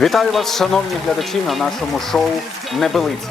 Вітаю вас, шановні глядачі, на нашому шоу Небелиця.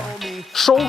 Шоу,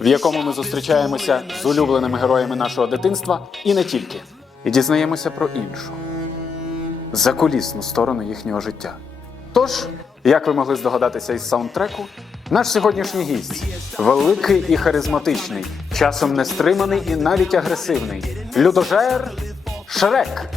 в якому ми зустрічаємося з улюбленими героями нашого дитинства і не тільки. І дізнаємося про іншу закулісну сторону їхнього життя. Тож, як ви могли здогадатися із саундтреку, наш сьогоднішній гість великий і харизматичний, часом нестриманий і навіть агресивний людожер Шрек.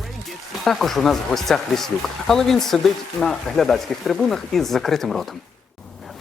Також у нас в гостях Ліслюк, але він сидить на глядацьких трибунах із закритим ротом.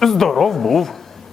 Здоров був.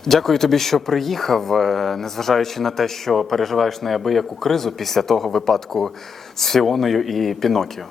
Дякую тобі, що приїхав, е, незважаючи на те, що переживаєш неабияку кризу після того випадку з Фіоною і Пінокіо.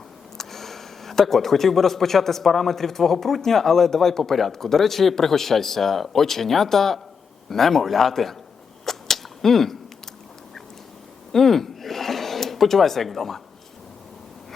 Так от, хотів би розпочати з параметрів твого прутня, але давай по порядку. До речі, пригощайся. Оченята, немовляти. М. М. Почувайся як вдома.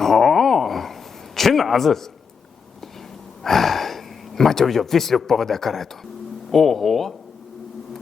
О, чи назис. Матюв йоб, віслюк поведе карету. Ого.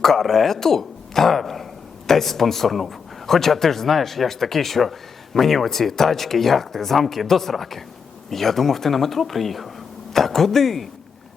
Карету? Та десь спонсорнув. Хоча ти ж знаєш, я ж такий, що мені оці тачки, яхти, замки до сраки. Я думав, ти на метро приїхав. Та куди?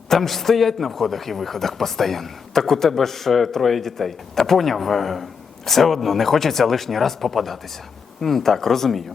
Там ж стоять на входах і виходах постійно. Так у тебе ж е, троє дітей. Та поняв, е, все одно не хочеться лишній раз попадатися. М, Так, розумію.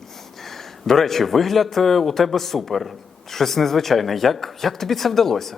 До речі, вигляд е, у тебе супер. Щось незвичайне. Як, як тобі це вдалося?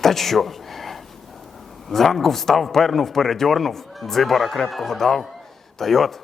Та що? Зранку встав, пернув, передьорнув, дзибара крепкого дав. Та й от.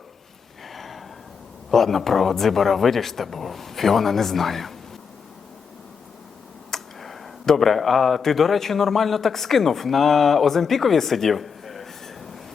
Ладно, про дзибара виріште, бо Фіона не знає. Добре, а ти, до речі, нормально так скинув. На Оземпікові сидів?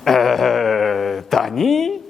Е, та ні.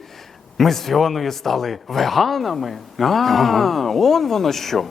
Ми з Фіоною стали веганами. А, он воно що.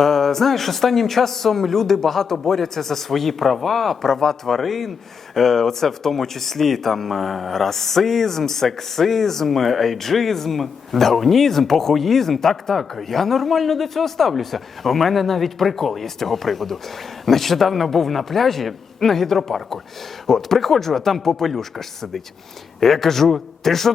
Е, знаєш, останнім часом люди багато борються за свої права, права тварин. Е, оце в тому числі там е, расизм, сексизм, ейджизм. Даунізм, похуїзм, так, так. Я нормально до цього ставлюся. У мене навіть прикол є з цього приводу. Нещодавно був на пляжі на гідропарку. От, приходжу, а там попелюшка ж сидить. Я кажу: ти що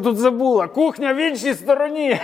тут забула? Кухня в іншій стороні.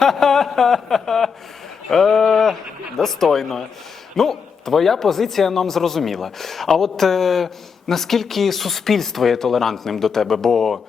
Е, достойно. Ну, твоя позиція нам зрозуміла. А от е, наскільки суспільство є толерантним до тебе? Бо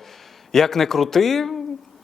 як не крути,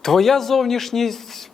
твоя зовнішність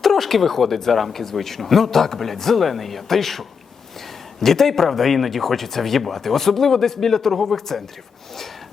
трошки виходить за рамки звичного. Ну так, блядь, зелений я, та й що? Дітей, правда, іноді хочеться в'їбати, особливо десь біля торгових центрів.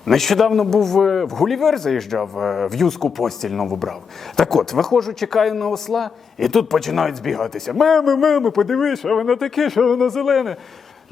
Нещодавно був е, в Гулівер заїжджав, е, в юзку постіль нову брав. Так от, виходжу, чекаю на осла, і тут починають збігатися. Мами, мами, подивись, що воно таке, що воно зелене.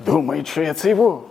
Думають, що я цей во.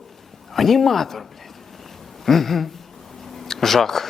Аніматор, блядь. Жах.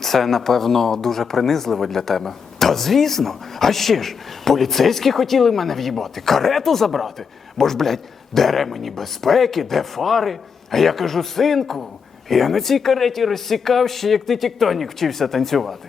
Це, напевно, дуже принизливо для тебе. Та звісно, а ще ж, поліцейські хотіли мене в'їбати, карету забрати. Бо ж, блядь, де ремені безпеки, де фари. А я кажу, синку, я на цій кареті розсікав ще, як ти тіктонік вчився танцювати.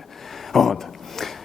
От.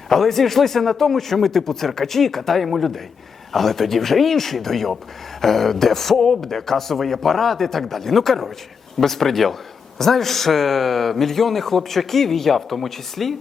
Але зійшлися на тому, що ми, типу, циркачі, катаємо людей. Але тоді вже інший дойоб, е, де ФОБ, де касовий апарат і так далі. Ну, коротше. Безпреділ. Знаєш, е, мільйони хлопчаків, і я в тому числі,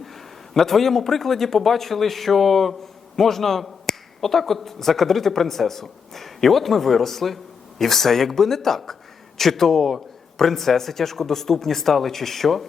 на твоєму прикладі побачили, що можна отак от закадрити принцесу. І от ми виросли, і все якби не так. Чи то принцеси тяжкодоступні стали, чи що?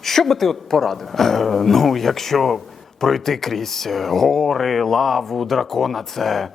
Що би ти от порадив? Е, ну, якщо пройти крізь е, гори, лаву, дракона, це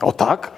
отак,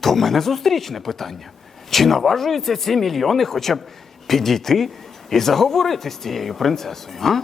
то в мене зустрічне питання. Чи наважуються ці мільйони хоча б підійти і заговорити з цією принцесою? А?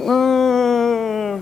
Е,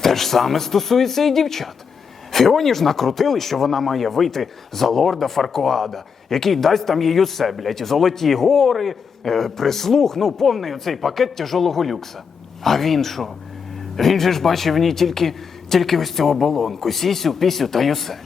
Те ж саме стосується і дівчат. Фіоні ж накрутили, що вона має вийти за лорда Фаркоада, який дасть там їй усе, блядь, золоті гори, е, прислуг, ну, повний оцей пакет тяжолого люкса. А він що? Він же ж бачив в ній тільки, тільки ось цю оболонку, сісю, пісю та й усе.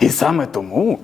І саме тому,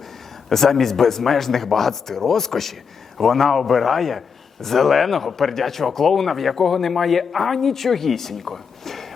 замість безмежних багатств і розкоші, вона обирає зеленого пердячого клоуна, в якого немає анічогісінько,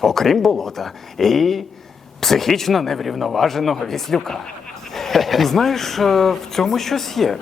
окрім болота, і психічно неврівноваженого віслюка. Знаєш, е, в цьому щось є.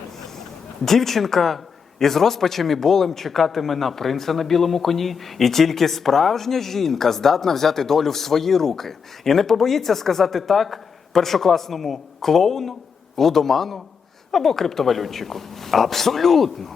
Дівчинка із розпачем і болем чекатиме на принца на білому коні, і тільки справжня жінка здатна взяти долю в свої руки і не побоїться сказати так першокласному клоуну лудоману або криптовалютчику. Абсолютно.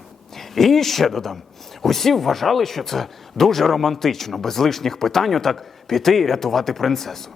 І ще додам: усі вважали, що це дуже романтично, без лишніх питань отак піти і рятувати принцесу.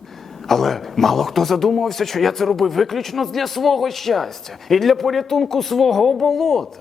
Але мало хто задумувався, що я це робив виключно для свого щастя і для порятунку свого болота.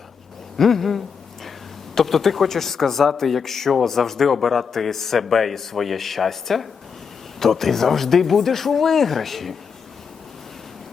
Тобто ти хочеш сказати, якщо завжди обирати себе і своє щастя? То ти завжди будеш у виграші.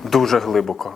Дуже глибоко.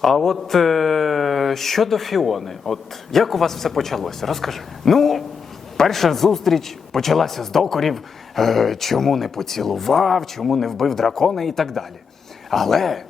А от е, щодо Фіони, от як у вас все почалося? Розкажи. Ну, перша зустріч почалася з докорів, е, чому не поцілував, чому не вбив дракона і так далі. Але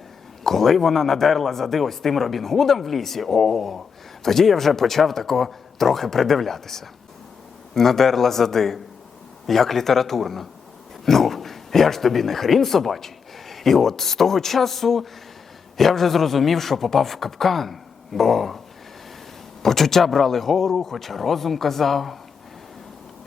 коли вона надерла зади ось тим Робін Гудом в лісі, о, тоді я вже почав тако трохи придивлятися. Надерла зади. Як літературно. Ну, я ж тобі не хрін собачий. І от з того часу я вже зрозумів, що попав в капкан, бо почуття брали гору, хоча розум казав,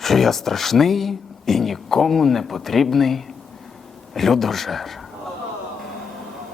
що я страшний і нікому не потрібний людожер.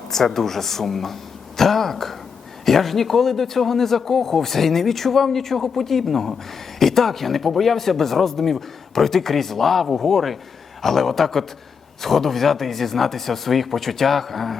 Це дуже сумно. Так, я ж ніколи до цього не закохувався і не відчував нічого подібного. І так, я не побоявся без роздумів пройти крізь лаву, гори, але отак от сходу взяти і зізнатися в своїх почуттях. А...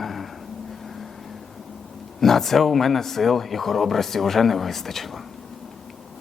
На це у мене сил і хоробрості вже не вистачило.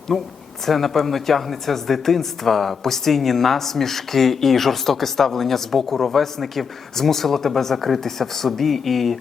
Ну, це напевно тягнеться з дитинства. Постійні насмішки і жорстоке ставлення з боку ровесників змусило тебе закритися в собі і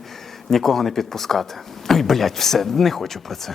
нікого не підпускати. Ой, блядь, все, не хочу про це.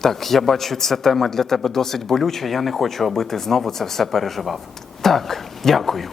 Так, я бачу, ця тема для тебе досить болюча. Я не хочу, аби ти знову це все переживав. Так, дякую.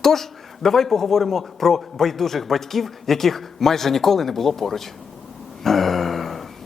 Тож, давай поговоримо про байдужих батьків, яких майже ніколи не було поруч.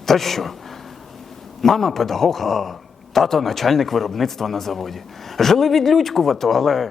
Та що? Мама педагог, а тато начальник виробництва на заводі. Жили відлюдькувато, але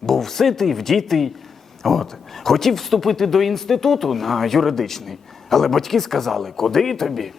був ситий, вдітий. От. Хотів вступити до інституту на юридичний, але батьки сказали, куди тобі?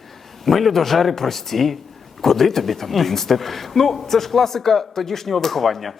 Ми людожери прості. Куди тобі там до інституту? Ну, це ж класика тодішнього виховання.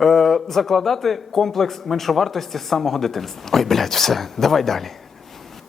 Е, закладати комплекс меншовартості з самого дитинства. Ой, блядь, все, давай далі.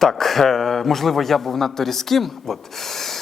Так, е, можливо, я був надто різким. От.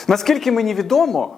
Наскільки мені відомо,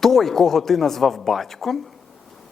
той, кого ти назвав батьком,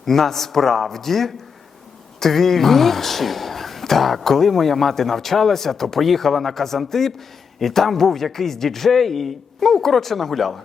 насправді твій відчим. Так, коли моя мати навчалася, то поїхала на Казантип, і там був якийсь діджей, і Ну, коротше, нагуляла.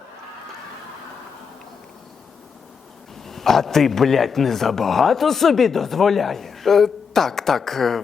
А ти, блядь, не забагато собі дозволяєш? Е, так, так, е,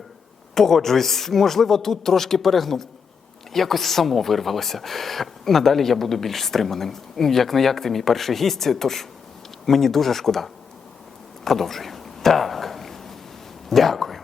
погоджуюсь. Можливо, тут трошки перегнув. Якось само вирвалося. Надалі я буду більш стриманим. Ну, Як не як ти мій перший гість, тож мені дуже шкода. Продовжуй. Так. Дякую.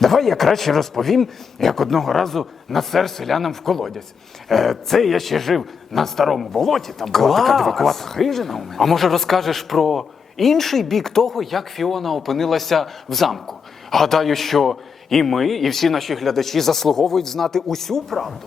Давай я краще розповім, як одного разу насер селянам в колодязь. Е, це я ще жив на старому болоті, там була така Клас! дивакувата хижина у мене. А може розкажеш про інший бік того, як Фіона опинилася в замку? Гадаю, що і ми, і всі наші глядачі заслуговують знати усю правду.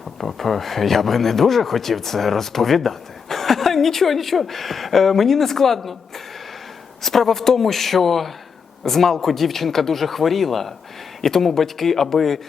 Я би не дуже хотів це розповідати. Нічого, нічого. Е, мені не складно. Справа в тому, що змалку дівчинка дуже хворіла, і тому батьки, аби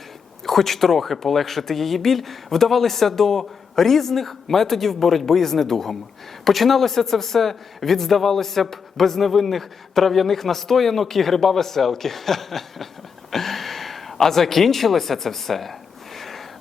хоч трохи полегшити її біль, вдавалися до різних методів боротьби із недугом. Починалося це все від, здавалося б, безневинних трав'яних настоянок і гриба веселки. А закінчилося це все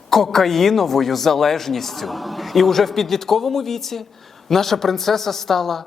кокаїновою залежністю. І уже в підлітковому віці наша принцеса стала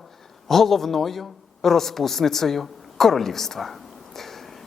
головною розпусницею королівства.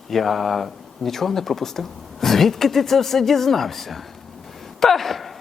Я нічого не пропустив. Звідки ти це все дізнався?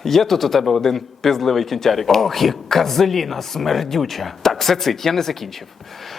Є тут у тебе один піздливий кінтярик. Ох, і козліна смердюча. Так, все цить, я не закінчив.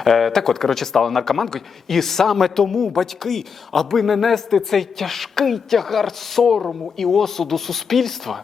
Е, так от, коротше, стала наркоманкою. І саме тому батьки, аби не нести цей тяжкий тягар сорому і осуду суспільства,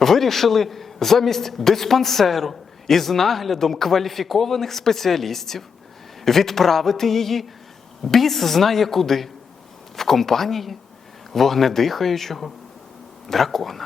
вирішили замість диспансеру із наглядом кваліфікованих спеціалістів відправити її біс знає куди в компанії вогнедихаючого дракона.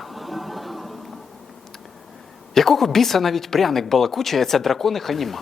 Якого біса навіть пряник балакучий, а це дракони ханіма?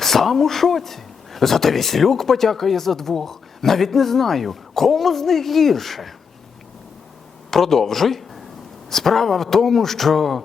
Сам у шоці. Зате весь люк потякає за двох. Навіть не знаю, кому з них гірше. Продовжуй. Справа в тому, що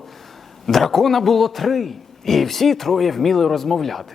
дракона було три, і всі троє вміли розмовляти.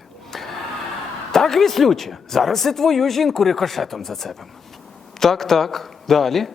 Так, віслюче, зараз і твою жінку рикошетом зацепимо. Так, так. Далі.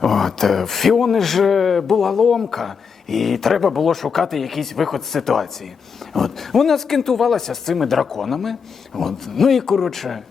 От, е, в Фіони ж е, була ломка, і треба було шукати якийсь виход з ситуації. От, вона скентувалася з цими драконами. От, ну і коротше,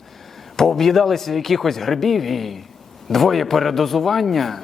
пооб'їдалися якихось грибів і двоє передозування,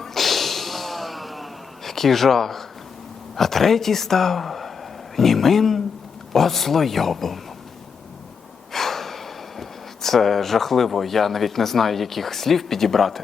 Який жах. а третій став німим ослойобом. Це жахливо, я навіть не знаю, яких слів підібрати.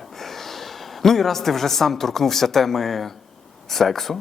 Ну і раз ти вже сам торкнувся теми сексу,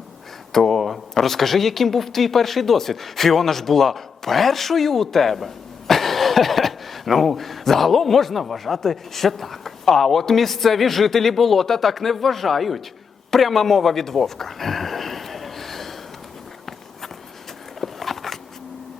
то розкажи, яким був твій перший досвід. Фіона ж була першою у тебе. Ну, загалом можна вважати, що так. А от місцеві жителі болота так не вважають. Пряма мова від вовка.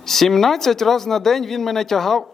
Сімнадцять разів на день він мене тягав.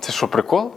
Це що, прикол?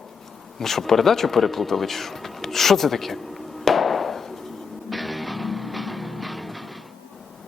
Ми що, передачу переплутали? Чи що? Що це таке?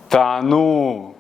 Та ну.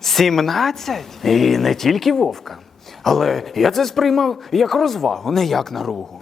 Сімнадцять? І не тільки вовка. Але я це сприймав як розвагу, не як наругу.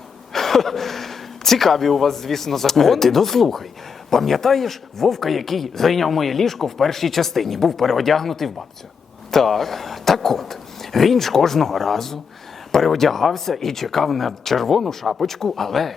Цікаві у вас, звісно, Е, закони. Ти дослухай. Пам'ятаєш вовка, який зайняв моє ліжко в першій частині, був переодягнутий в бабцю? Так. Так от, він ж кожного разу переодягався і чекав на червону шапочку, але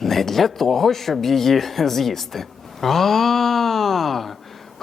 не для того, щоб її з'їсти. А,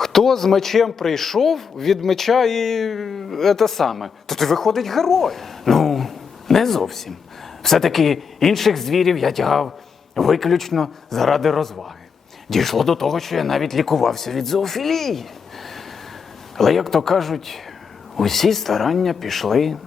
хто з мечем прийшов від меча і е, те саме. То ти виходить герой. Ну, не зовсім. Все-таки інших звірів я тягав виключно заради розваги. Дійшло до того, що я навіть лікувався від зоофілії. Але, як то кажуть, усі старання пішли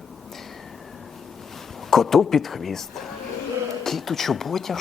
коту під хвіст. Кіт у чоботях.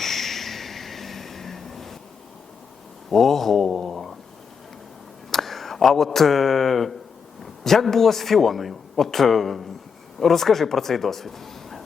Ого. А от е, як було з Фіоною? От е, розкажи про цей досвід.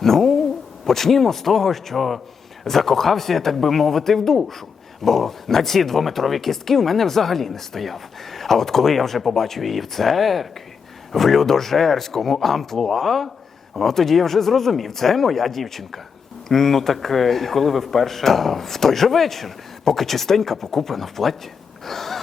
Ну, почнімо з того, що закохався я, так би мовити, в душу. Бо на ці двометрові кістки в мене взагалі не стояв. А от коли я вже побачив її в церкві, в людожерському амплуа, от тоді я вже зрозумів, це моя дівчинка. Ну так е, і коли ви вперше. А в той же вечір, поки чистенька покуплена в платі.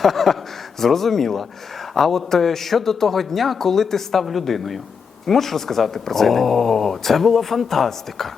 Зрозуміло. А от е, щодо того дня, коли ти став людиною, можеш розказати про цей день? О, це була фантастика.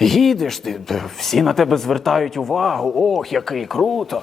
Їдеш, ти, всі на тебе звертають увагу, ох, який круто.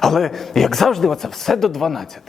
Але, як завжди, оце все до 12.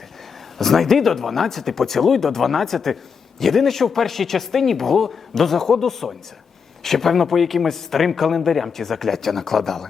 Знайди до 12, поцілуй до 12. Єдине, що в першій частині було до заходу сонця. Ще, певно, по якимось старим календарям ті закляття накладали.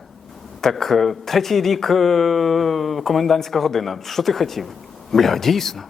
Так, е, третій рік е, комендантська година. Що ти хотів? Бля, дійсно.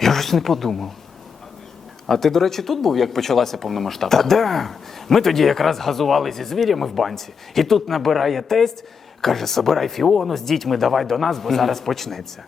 Я щось не подумав. А ти, до речі, тут був, як почалася повномасштабка? Та да. Ми тоді якраз газували зі звірями в банці, і тут набирає тесть, каже: собирай фіону з дітьми, давай до нас, бо зараз почнеться.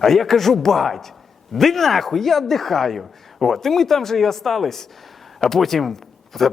А я кажу, бать, де нахуй, я віддихаю. От, і ми там же і остались. А потім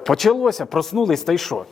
почалося, проснулись, та й що?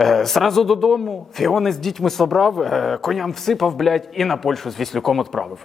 Е, Сразу додому, фіони з дітьми собрав, е, коням всипав, блядь, і на Польщу з Віслюком відправив.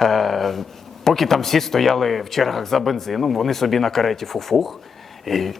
Е, поки там всі стояли в чергах за бензином, вони собі на кареті фуфух, і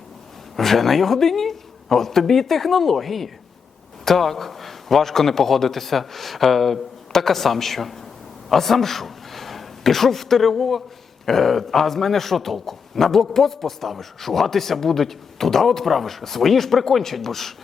вже на його годині. От тобі і технології. Так, важко не погодитися. Е, так а сам що? А сам що? Пішов в ТРО, е, а з мене що толку? На блокпост поставиш, шугатися будуть, туди відправиш. Свої ж прикончать, бо ж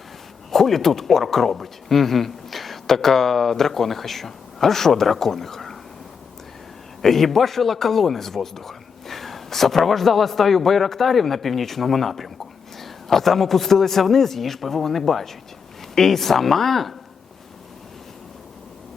хулі тут орк робить. Угу. Так а дракониха що? А що дракониха? Їбашила колони з воздуха. Сопровождала стаю байрактарів на північному напрямку, а там опустилися вниз, її ж ПВО не бачить. І сама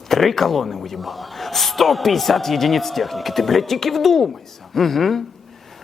три колони уїбала. 150 єдиниць техніки. Ти, блядь, тільки вдумайся. Угу.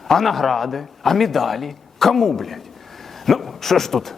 А награди, а медалі? Кому, блядь? Ну, що ж тут?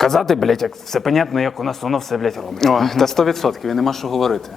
Казати, блядь, як все понятно, як у нас воно все, блядь, робить. О, та 100% і нема що говорити.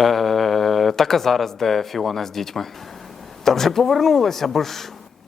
Е, так а зараз де Фіона з дітьми? Та вже повернулася, бо ж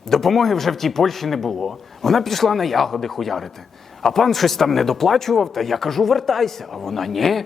допомоги вже в тій Польщі не було. Вона пішла на ягоди хуярити. А пан щось там не доплачував, та я кажу, вертайся. А вона ні.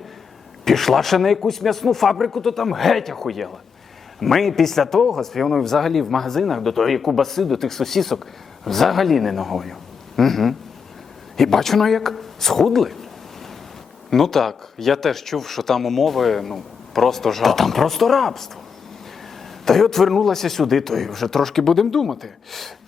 Пішла ще на якусь м'ясну фабрику, то там геть охуєла. Ми після того з Фіоною взагалі в магазинах до тої кубаси, до тих сосісок взагалі не ногою. Угу. І бачу, ну як схудли. Ну так, я теж чув, що там умови ну, просто Та жах. там просто рабство. Та й от вернулася сюди, то й вже трошки будемо думати.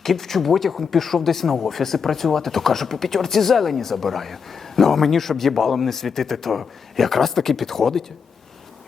Кіт в чоботях пішов десь на офіси працювати, то каже, по п'ятерці зелені забирає. Ну а мені, щоб їбалом не світити, то якраз таки підходить.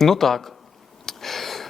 Ну так.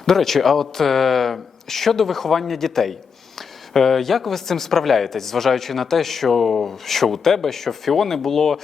До речі, а от е, щодо виховання дітей, як ви з цим справляєтесь, зважаючи на те, що, що у тебе, що в Фіони було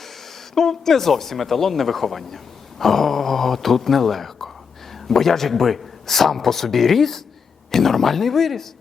ну, не зовсім еталонне виховання? О, тут нелегко. Бо я ж якби сам по собі ріс і нормальний виріс.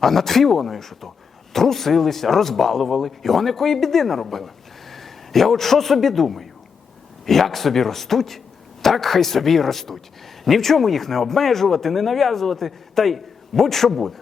А над Фіоною що то? Трусилися, розбалували, і вони якої біди наробили. Я от що собі думаю? Як собі ростуть, так хай собі і ростуть. Ні в чому їх не обмежувати, не нав'язувати, та й будь-що буде.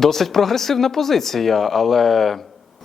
Досить прогресивна позиція, але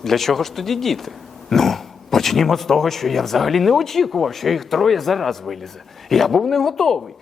для чого ж тоді діти? Ну, почнімо з того, що я взагалі не очікував, що їх троє зараз вилізе. Я був не готовий.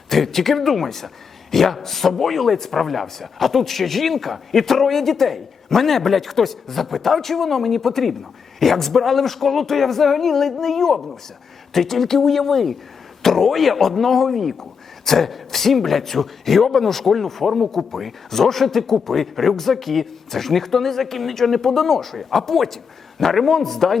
Ти тільки вдумайся, я з собою ледь справлявся, а тут ще жінка і троє дітей. Мене, блядь, хтось запитав, чи воно мені потрібно. Як збирали в школу, то я взагалі ледь не йобнувся. Ти тільки уяви, троє одного віку. Це всім, блядь, цю йобану школьну форму купи, зошити купи, рюкзаки. Це ж ніхто ні за ким нічого не подоношує. А потім на ремонт здай,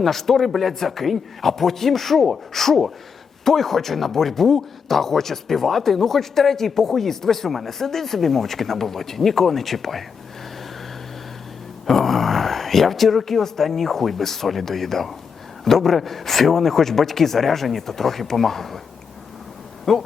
на штори, блядь, закинь, а потім що? Що? Той хоче на боротьбу, та хоче співати, ну хоч третій похуїст весь у мене сидить собі мовчки на болоті, нікого не чіпає. Ой, я в ті роки останній хуй без солі доїдав. Добре, Фіони хоч батьки заряжені, то трохи помагали. Ну,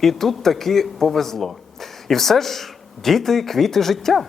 і тут таки повезло. І все ж діти квіти життя.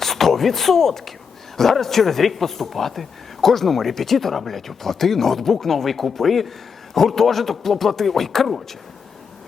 Сто відсотків. Зараз через рік поступати. Кожному репетитора, блядь, оплати, ноутбук новий купи, гуртожиток плоплати. Ой, коротше.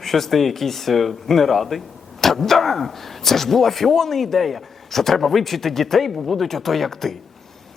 Щось ти якийсь е, не радий. Так да, це ж була Фіони ідея, що треба вивчити дітей, бо будуть ото як ти.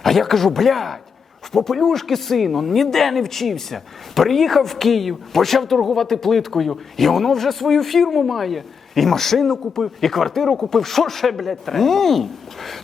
А я кажу, блядь, в попелюшки син, он ніде не вчився. Переїхав в Київ, почав торгувати плиткою, і воно вже свою фірму має. І машину купив, і квартиру купив. Що ще, блядь, треба? м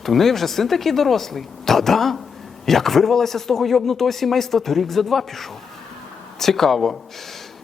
То в неї вже син такий дорослий. Та да. Як вирвалася з того йобнутого сімейства, то рік за два пішов. Цікаво.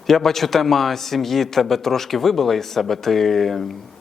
Я бачу, тема сім'ї тебе трошки вибила із себе. Ти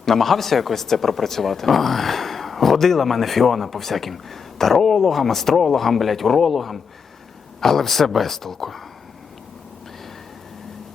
намагався якось це пропрацювати? Водила мене Фіона по всяким тарологам, астрологам, блядь, урологам. Але все без толку.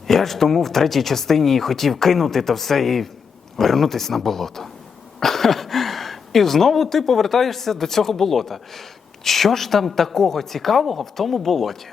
Я ж тому в третій частині і хотів кинути то все і вернутись на болото. І знову ти повертаєшся до цього болота. Що ж там такого цікавого в тому болоті?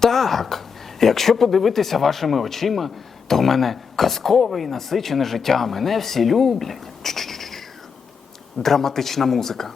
Так, якщо подивитися вашими очима, то в мене казкове і насичене життя, мене всі люблять. Драматична музика.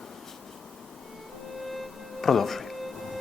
Продовжуй.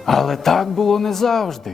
Але так було не завжди.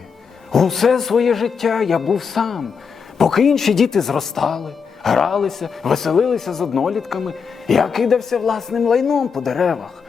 Усе своє життя я був сам. Поки інші діти зростали, гралися, веселилися з однолітками, я кидався власним лайном по деревах.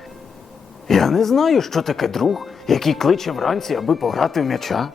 Я не знаю, що таке друг, який кличе вранці, аби пограти в м'яча.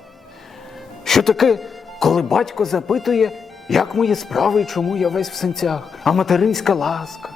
Що таке, коли батько запитує, як мої справи і чому я весь в синцях, а материнська ласка.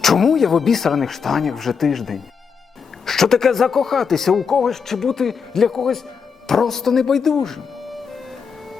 Чому я в обісраних штанях вже тиждень? Що таке закохатися у когось чи бути для когось просто небайдужим?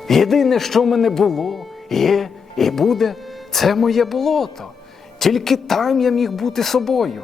Єдине, що в мене було, є і буде, це моє болото. Тільки там я міг бути собою.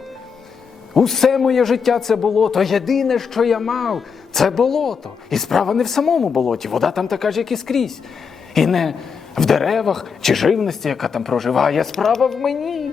Усе моє життя це болото. Єдине, що я мав, це болото. І справа не в самому болоті, вода там така ж, як і скрізь. І не в деревах чи живності, яка там проживає, справа в мені.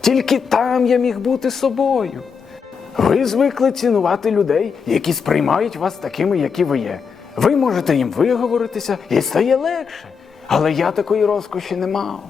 Тільки там я міг бути собою. Ви звикли цінувати людей, які сприймають вас такими, які ви є. Ви можете їм виговоритися і стає легше. Але я такої розкоші не мав.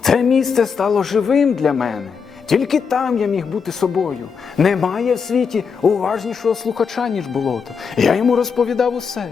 Це місце стало живим для мене. Тільки там я міг бути собою. Немає в світі уважнішого слухача, ніж болото. Я йому розповідав усе.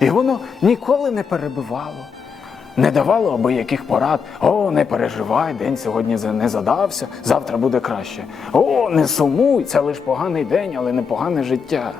І воно ніколи не перебивало. Не давало аби яких порад. О, не переживай, день сьогодні не задався, завтра буде краще. О, не сумуй, це лише поганий день, але не погане життя.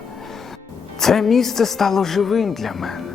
Це місце стало живим для мене.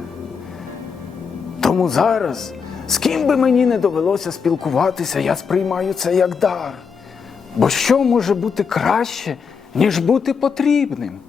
Тому зараз, з ким би мені не довелося спілкуватися, я сприймаю це як дар. Бо що може бути краще, ніж бути потрібним?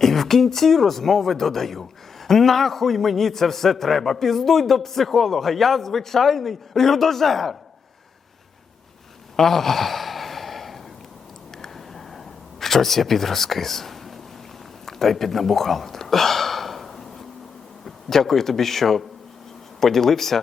І в кінці розмови додаю: нахуй мені це все треба. Піздуй до психолога, я звичайний людожер. Ах. Щось я підрозкис. Та й піднабухало. Дякую тобі, що поділився.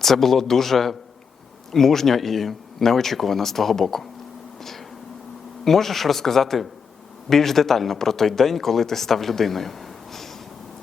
Це було дуже мужньо і неочікувано з твого боку. Можеш розказати більш детально про той день, коли ти став людиною?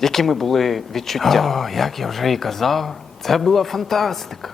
Якими були відчуття? О, як я вже і казав, це була фантастика.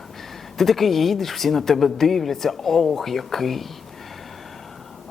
Ти такий їдеш, всі на тебе дивляться, ох, який.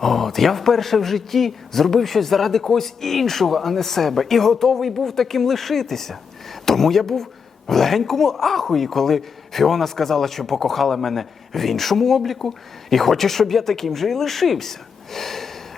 От, я вперше в житті зробив щось заради когось іншого, а не себе, і готовий був таким лишитися. Тому я був в легенькому ахуї, коли Фіона сказала, що покохала мене в іншому обліку, і хоче, щоб я таким же і лишився.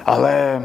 Але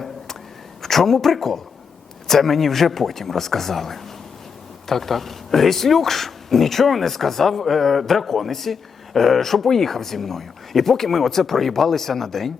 в чому прикол? Це мені вже потім розказали. Так, так. Гислюк ж нічого не сказав е, драконисі, е, що поїхав зі мною. І поки ми оце проїбалися на день,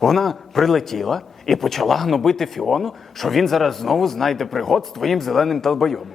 вона прилетіла і почала гнобити Фіону, що він зараз знову знайде пригод з твоїм зеленим толбойобом.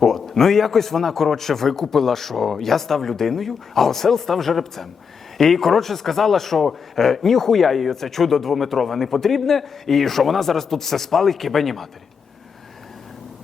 От. Ну і якось вона коротше викупила, що я став людиною, а осел став жеребцем. І коротше сказала, що е, ніхуя їй це чудо двометрове не потрібне, і що вона зараз тут все спалить кибені матері.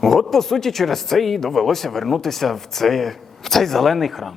От, по суті, через це їй довелося вернутися в цей, в цей зелений храм.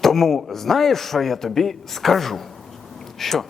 Тому знаєш, що я тобі скажу? Що?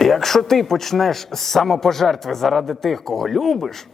Якщо ти почнеш з самопожертви заради тих, кого любиш,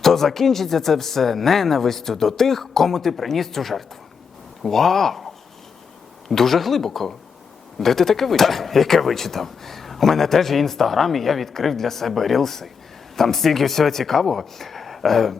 то закінчиться це все ненавистю до тих, кому ти приніс цю жертву. Вау! Дуже глибоко. Де ти таке вичив? Яке вичитав? У мене теж є інстаграм, і я відкрив для себе рілси. Там стільки всього цікавого. Е,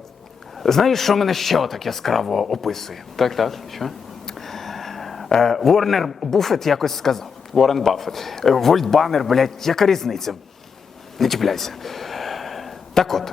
знаєш, що мене ще отак яскраво описує? Так, так. Що? Е, Ворнер Буфет якось сказав. Уоррен Баффет. Е, Вольтбанер, блядь, яка різниця? Не чіпляйся. Так от,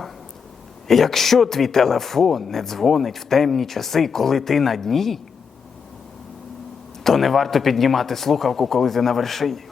якщо твій телефон не дзвонить в темні часи, коли ти на дні, то не варто піднімати слухавку, коли ти на вершині.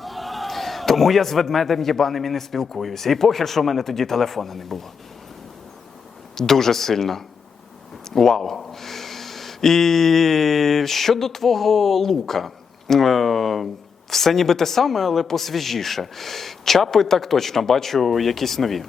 Тому я з ведмедем єбаним і не спілкуюся. І похер, що в мене тоді телефона не було. Дуже сильно. Вау. І щодо твого лука. Е, все ніби те саме, але посвіжіше. Чапи так точно бачу якісь нові.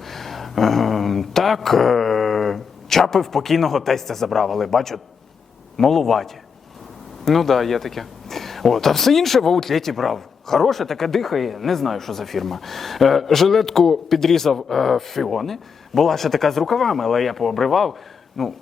Ем, так, е, чапи в покійного тестя забрав, але бачу, малуваті. Ну так, да, є таке. От, а все інше в аутлеті брав. Хороше, таке дихає, не знаю, що за фірма. Е, жилетку підрізав е, фіони. Була ще така з рукавами, але я пообривав. Ну,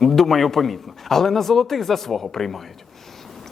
думаю, помітно. Але на золотих за свого приймають.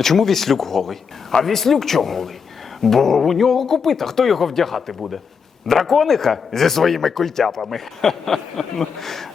Чому віслюк голий? А віслюк чого голий? Бо у нього копита, хто його вдягати буде? Дракониха зі своїми культяпами.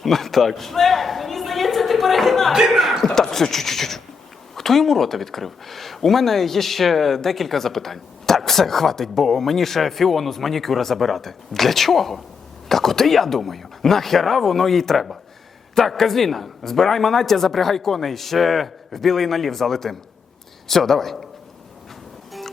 Ну так. Швед, мені здається, ти перегинаєш. Так, все, чу чу чу Хто йому рота відкрив? У мене є ще декілька запитань. Так, все, хватить, бо мені ще фіону з манікюра забирати. Для чого? Так от і я думаю, нахера воно їй треба. Так, Казліна, збирай манаття, запрягай коней, ще в білий налів залетим. Все, давай.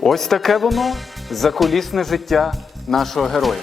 Ось таке воно закулісне життя нашого героя.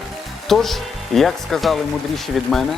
Тож, як сказали мудріші від мене,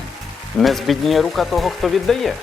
не збідніє рука того, хто віддає.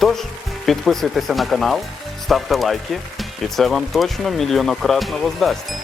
Тож, підписуйтеся на канал, ставте лайки, і це вам точно мільйонократно воздасться.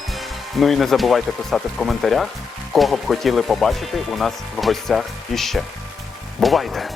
Ну і не забувайте писати в коментарях, кого б хотіли побачити у нас в гостях іще. Бувайте!